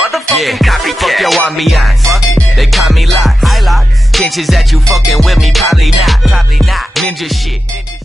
Yeah, copycat. fuck your ambiance. They call me locks. Tensions that you fucking with me, probably not. Probably not. Ninja shit.